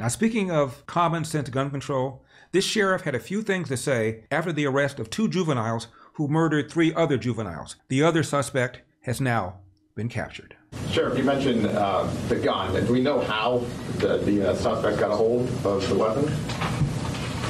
Now, speaking of common sense gun control, this sheriff had a few things to say after the arrest of two juveniles who murdered three other juveniles. The other suspect has now been captured. Sheriff, you mentioned uh, the gun. Do we know how the, the uh, suspect got a hold of the weapon?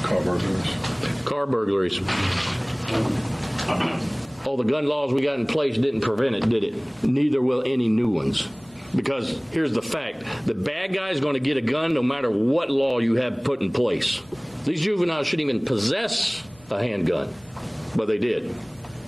Car burglaries. Car burglaries. All the gun laws we got in place didn't prevent it, did it? Neither will any new ones. Because here's the fact the bad guy is going to get a gun no matter what law you have put in place. These juveniles shouldn't even possess a handgun, but they did.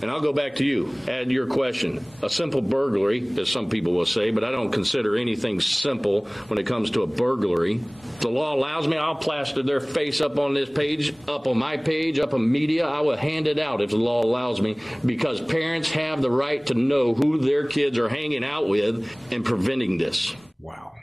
And I'll go back to you. Add your question. A simple burglary, as some people will say, but I don't consider anything simple when it comes to a burglary. If the law allows me, I'll plaster their face up on this page, up on my page, up on media. I will hand it out if the law allows me because parents have the right to know who their kids are hanging out with and preventing this. Wow.